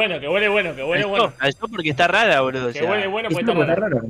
Bueno, que huele bueno, que huele bueno. eso porque está rara, boludo. o Que sea. huele bueno porque está está rara.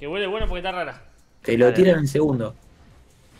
Que huele bueno porque está rara. Te lo tiran en segundo.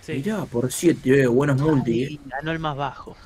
Sí. Mirá, por 7, eh, buenos multi. eh. Ganó el más bajo.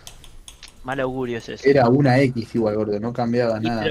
Mal augurio es eso. Era una X igual, gordo, no cambiaba Y nada.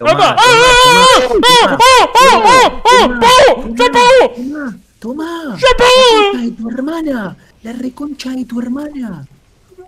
¡Ah! ¡Ah! ¡Ah! ¡Ah! ¡Ah! ¡Ah! ¡Ya pagó! tomá, tomá. ¡Ya La pagó! concha de tu hermana. La reconcha de tu hermana.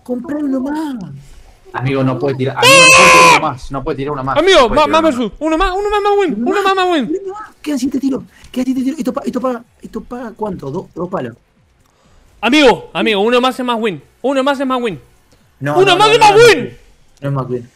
Compralo. Amigo, no puede tirar. Amigo, no puede tirar una más. No puede tirar una más. Amigo, no más versus. Uno más, uno más más win. Uno más más win. Quedan 7 tiros. Quedan 7 tiros. Esto, pa- esto paga. Esto paga cuánto? ¿Dos, dos palos. Amigo, amigo, uno más es más win. Uno más es más win. No, ¡Uno no, más no, es no, más no, win! No es más win.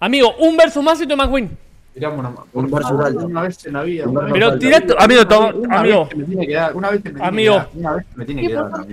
Amigo, un versus más y tú más win. Tiramos una. Un alto. Una vez en la vida. Pero tira tu- amigo, toma, Una amigo. vez que me tiene que dar, una vez que me tiene Amigo. que dar, una vez que me tiene que dar, amigo.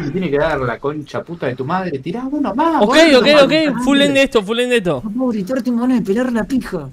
Me tiene que dar la concha puta de tu madre. Tirá uno más. Ok, ok, madre. ok. Full end de esto, full end de esto. No puedo gritar, tengo ganas de pelar la pija.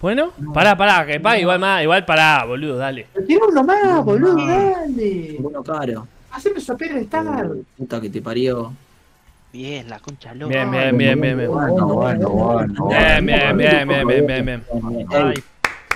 Bueno, pará, pará, que pa, igual más, igual pará, boludo, dale. Tirá uno más, boludo, No. dale. Bueno, caro. Haceme sopera de estar. Puta que te parió. Bien, la concha loca. Bien, bien, bien, bien, bien. Bueno, bueno, bueno. Bien, bien, bien, bien, bien, bien, bien.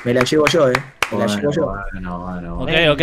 Me la llevo yo, eh. Me la llevo yo. Bueno, bueno, Ok, bueno. ok.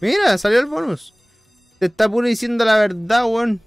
Mira, salió el bonus. Te está puro diciendo la verdad, weón.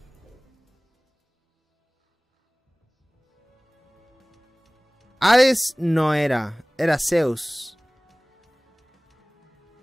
Hades no era, era Zeus.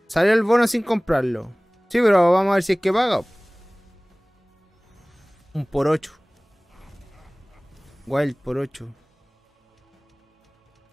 Salió el bono sin comprarlo. Sí, pero vamos a ver si es que paga. Un por 8. Wild por 8.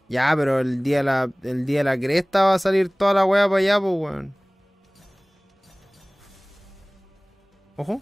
Ya, pero el día de la, el día de la cresta va a salir toda la wea para allá, pues, weón. Ojo.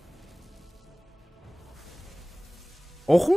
Ojo.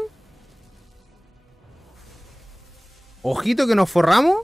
Ojito que nos forramos.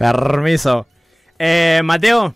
Permiso. Eh, Mateo.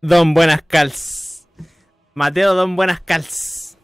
Don Buenas Cals. Mateo Don Buenas Cals.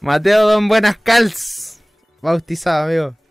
Mateo Don Buenas Cals. Bautizado, amigo.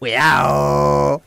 Cuidado.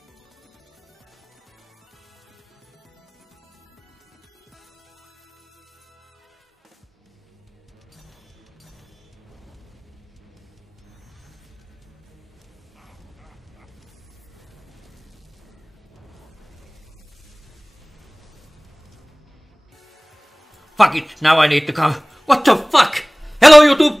Fuck it, now I need to come. What the fuck? Hello YouTube!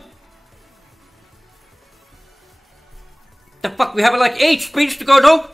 The fuck? We have like eight spins to go, no?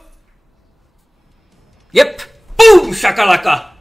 Yep. Boom, shakalaka.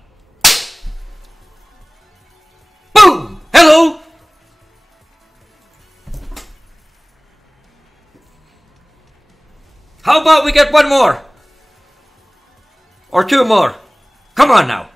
Boom. Hello. How about we get one more? Or two more? Come on now.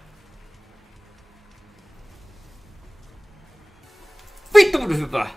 Hyvä.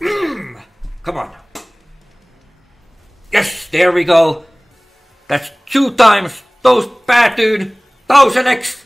Mm. Come on. Yes, there we go. That's two times those päätyyn. Thousand X.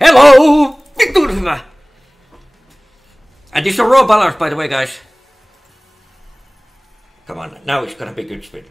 Hello. And these are raw ballers, by the way, guys. Come on, now it's gonna be good spin.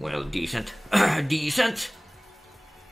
Well, decent. decent.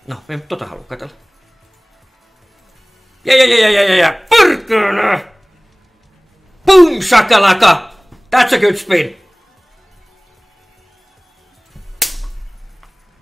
No, me en tota halua katella. Ja, ja, ja, ja, ja, ja. Perkele! Boom, shakalaka! That's a good spin.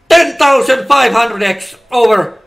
10,500x over.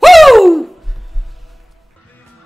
Woo!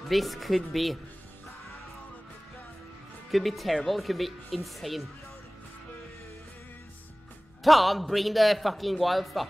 This could be. Could be terrible, could be insane. Tom, bring the fucking wild stuff.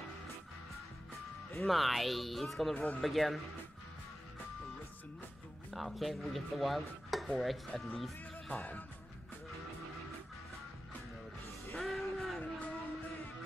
Nah, he's gonna rob again. Okay, we get the wild 4x at least. Tom.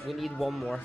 We need one more.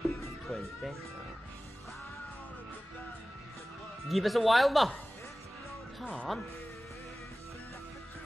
20. Give us a wild though. Tom.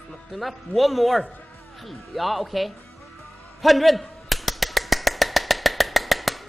Not enough. One more. Yeah, okay. 100.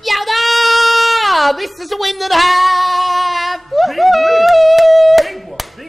Yada! This is a win and a half! Woohoo!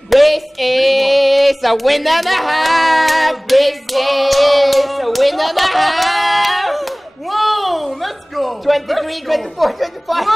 This is a win and a half! This is a win and a half! Whoa, let's go. 23, 24, 25.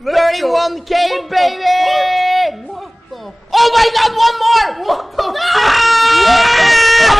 31k, baby! What the? Oh my god, one more! What the? Ah!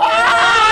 Ah!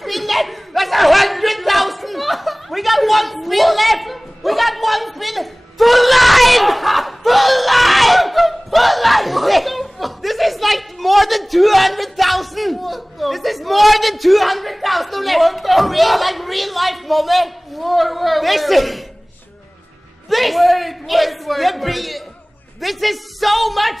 This is so much.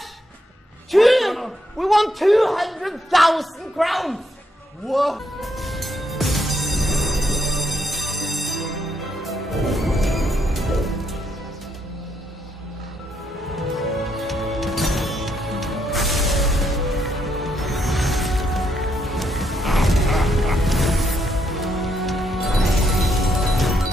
Two. We want two hundred thousand crowns. What?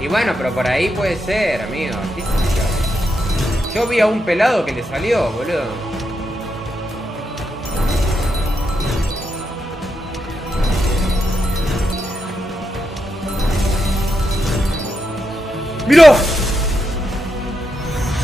Y bueno, pero por ahí puede ser, amigo. ¿Qué sé yo? Vi a un pelado que le salió, boludo. ¡Mirá!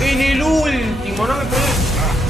En el último, no me podés...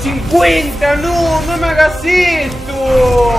¡50! ¡No! ¡No me hagas esto!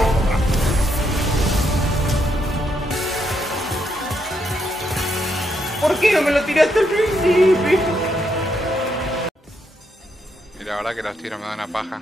¿Por qué no me lo tiraste al principio? La verdad que los tiros me dan una paja.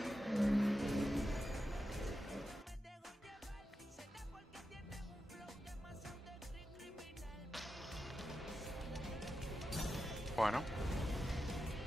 Bueno.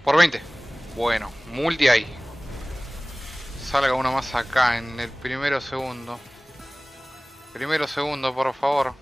Por 20. Bueno, multi ahí. Salga uno más acá en el primero segundo. Primero segundo, por favor.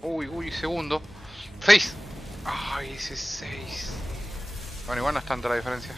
Uy, uy, segundo. 6. Ay, ese 6. Bueno, igual no es tanta la diferencia.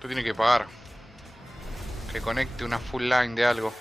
Tú tienes que pagar. Que conecte una full line de algo.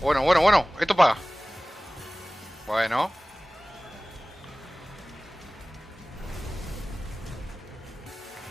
Bueno, bueno, bueno. Esto paga. Bueno.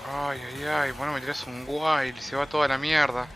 Ay, ay, ay, bueno, me tiras un wild se va toda la mierda.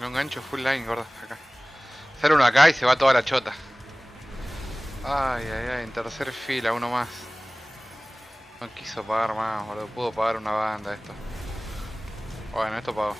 Lo engancho full line, gordo, acá. Sale uno acá y se va toda la chota. Ay, ay, ay, en tercer fila, uno más. No quiso pagar más, boludo. Pudo pagar una banda esto. Bueno, esto pagó.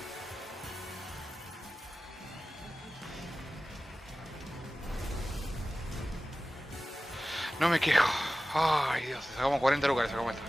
No me quejo. Ay, Dios, sacamos 40 lucas, sacamos esta.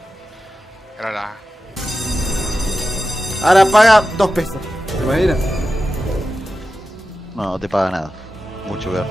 Era la... Ahora paga dos pesos. ¿Te imaginas? No, no te paga nada. Mucho peor.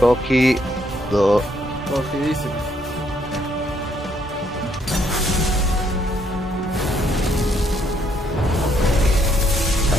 Cogido. Cogidísimo.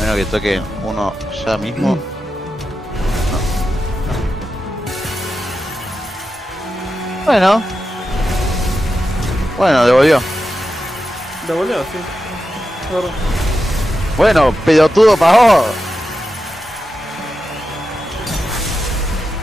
Menos que toque uno ya mismo. No. Bueno. Bueno, devolvió. Devolvió, sí. Claro. Bueno, pelotudo pagó.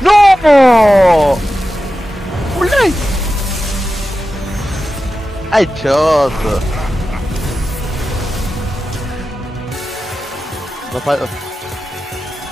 ¡No! ¡Un like! ¡Ay, choto!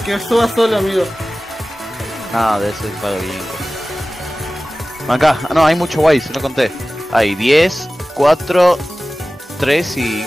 Que suba solo, amigo. No, de ese pago bien. Acá, ah, no, hay mucho guays, no conté. Hay 10, 4, 3 y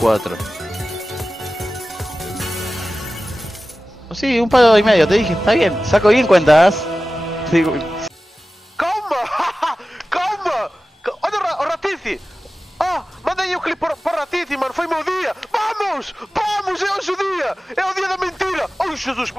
4. Oh, sí, un pago y medio, te dije, está bien, saco bien cuentas. Sí! Calma! Ca- Olha o, Ra o Ratici! Ah, mandei um clipe para, para o Ratici, mano, foi meu dia! Vamos! Vamos! É hoje o dia! É o dia da mentira! Ai, Jesus!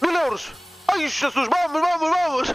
Mil euros! Ai, Jesus! Vamos, vamos, vamos!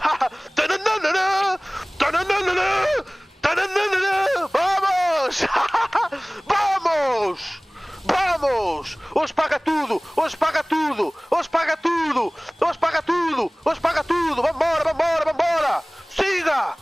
Vamos! Vamos! Vamos! Hoje paga tudo! Hoje paga tudo! Hoje paga tudo! Hoje paga tudo! Hoje paga tudo! Vambora, vambora, vambora! Siga!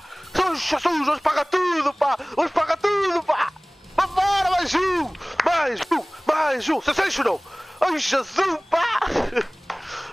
Jesus! Hoje paga tudo, pá! Hoje paga tudo, pá! Vambora, mais um! Mais um! Mais um! Sensational! Ai, Jesus, pá!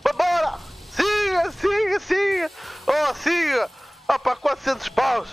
Vambora! Siga, siga, siga! Oh, siga! Ah, pá, 400 paus!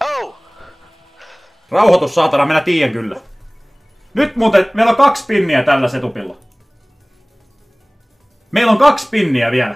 Oh! Rauhoitus saatana, minä tiedän kyllä. Nyt muuten, meillä on kaksi pinniä tällä setupilla. Meillä on kaksi pinniä vielä.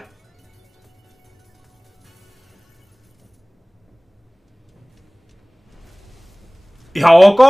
Ihan ok?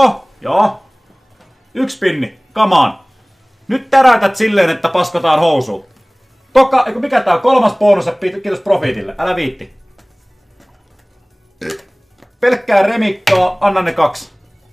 Joo. Yksi pinni. On. Nyt täräytät silleen, että paskataan housuun. Toka, eiku mikä tää on? Kolmas bonus, kiitos profiitille. Älä viitti. Pelkkää remikkaa, anna ne kaksi.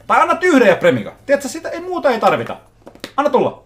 Tai anna yhden ja premika. Tiedätkö, sitä ei muuta ei tarvita. Anna tulla.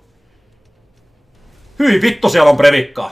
Hyi vittu siellä on previkkaa.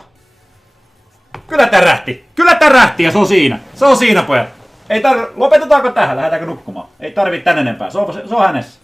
Kyllä tärähti. Kyllä tärähti ja se on siinä. Se on siinä pojat. Ei tar... Lopetetaanko tähän? Lähdetäänkö nukkumaan? Ei tarvi tän enempää. Se on, se on hänessä.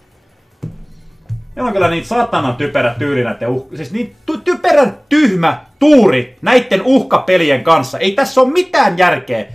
Meillä on kyllä niitä saatanan typerät tyylinät ja uh... Siis niin ty- typerän tyhmä tuuri näitten uhkapelien kanssa. Ei tässä ole mitään järkeä.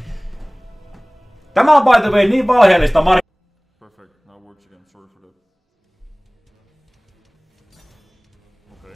Tämä on by the way niin valheellista mar... Perfect. Now works again. Sorry for that. Okay.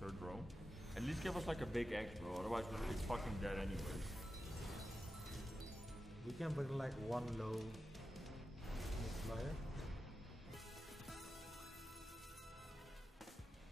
Third row. At least give us like a big X, bro. Otherwise, we're- it's fucking dead anyways. We can bring like one low multiplier.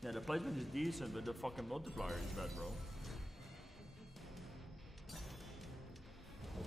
Yeah, the placement is decent, but the fucking multiplier is bad, bro.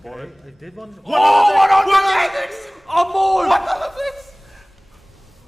Okay, I did one. Oh, what on What the Jaegers? Amor! What on this?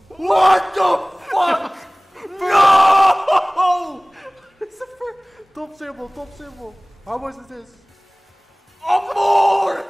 What the fuck? no! It's the first top symbol, top symbol. How much is this? Amor!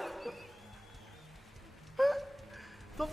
Top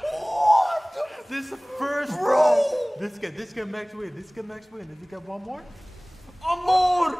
What? This is the first Bro! This game, this game, max win. This game, max win. If you get one more. Amor!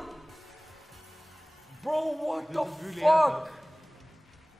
Bro, what this the really fuck?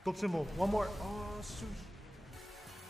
Top symbol. One more. Oh, sushi.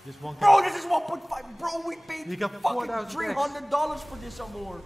This one. Bro, this is 1.5. Bro, we paid you got fucking $300 for this Amor.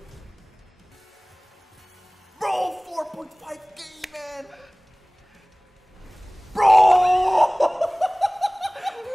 Bro, 4.5k, man. Bro!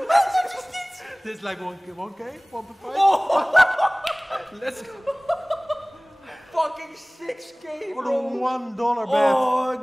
That's just this. This is like 1k, 1k, 1.5. Let's go. Fucking six game. What a $1 bet. Oh,